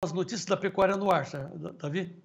as notícias da pecuária no ar, Davi.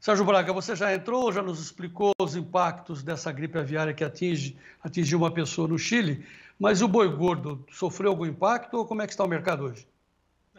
Sérgio Braga, você já entrou, já nos explicou os impactos dessa gripe aviária que atinge, atingiu uma pessoa no Chile, mas o boi gordo sofreu algum impacto ou como é que está o mercado hoje?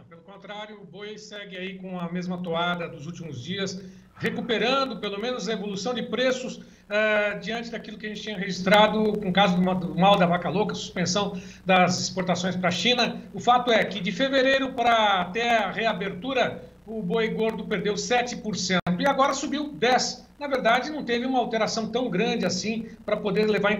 Não, pelo contrário, o boi segue aí com a mesma toada dos últimos dias, recuperando pelo menos a evolução de preços uh, diante daquilo que a gente tinha registrado com o caso do mal da vaca louca, suspensão das exportações para a China. O fato é que de fevereiro para até a reabertura, o boi gordo perdeu 7% e agora subiu 10%. Na verdade, não teve uma alteração tão grande assim para poder levar em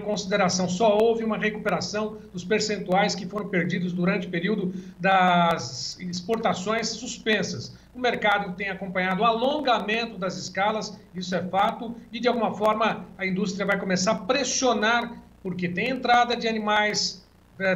consideração. Só houve uma recuperação dos percentuais que foram perdidos durante o período das exportações suspensas. O mercado tem acompanhado o alongamento das escalas, isso é fato, e de alguma forma a indústria vai começar a pressionar, porque tem entrada de animais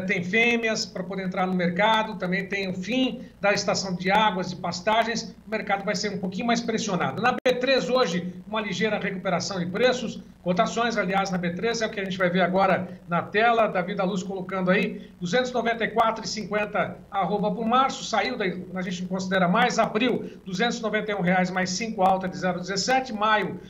tem fêmeas para poder entrar no mercado, também tem o fim da estação de águas e pastagens, o mercado vai ser um pouquinho mais pressionado. Na B3 hoje, uma ligeira recuperação de preços, cotações, aliás, na B3 é o que a gente vai ver agora na tela, Davi da Luz colocando aí, 294,50 arroba por março, saiu, daí, a gente considera mais, abril, 291 reais mais 5 alta de 0,17, maio,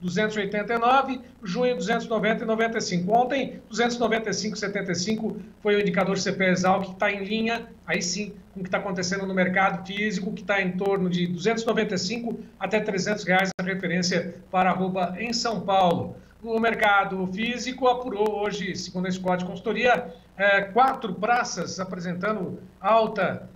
289, junho, 290,95. Ontem, 295,75 foi o indicador CPE Exal, que está em linha, aí sim, com o que está acontecendo no mercado físico, que está em torno de 295 até 300 reais a referência para arroba em São Paulo. O mercado físico apurou hoje, segundo a de Consultoria, é, quatro praças apresentando alta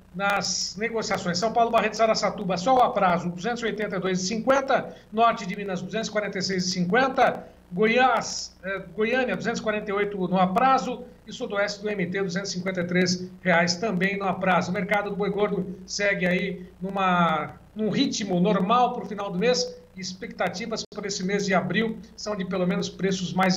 nas negociações. São Paulo, Barreto, Saracatuba, só a prazo, 282,50. Norte de Minas, 246,50. Goiás, eh, Goiânia, 248 no aprazo e sudoeste do MT, 253 reais também no aprazo. O mercado do boi gordo segue aí numa, num ritmo normal para o final do mês. Expectativas para esse mês de abril são de pelo menos preços mais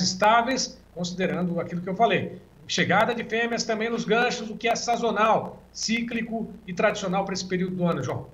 estáveis, considerando aquilo que eu falei. Chegada de fêmeas também nos ganchos, o que é sazonal, cíclico e tradicional para esse período do ano, João.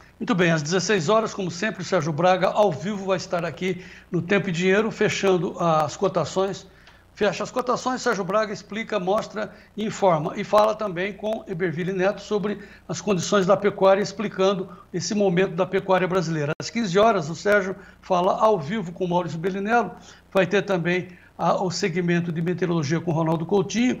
Muito bem, às 16 horas, como sempre, o Sérgio Braga, ao vivo, vai estar aqui no Tempo e Dinheiro, fechando as cotações. Fecha as cotações, Sérgio Braga explica, mostra e informa. E fala também com Eberville Neto sobre as condições da pecuária, explicando esse momento da pecuária brasileira. Às 15 horas, o Sérgio fala ao vivo com Maurício Belinello. Vai ter também a, o segmento de meteorologia com Ronaldo Coutinho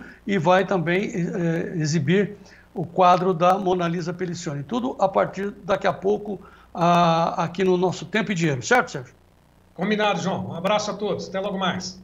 e vai também eh, exibir o quadro da Mona Lisa Pelicione. Tudo a partir daqui a pouco aqui no nosso Tempo e Dinheiro, certo, Sérgio? Combinado, João. Um abraço a todos. Até logo mais.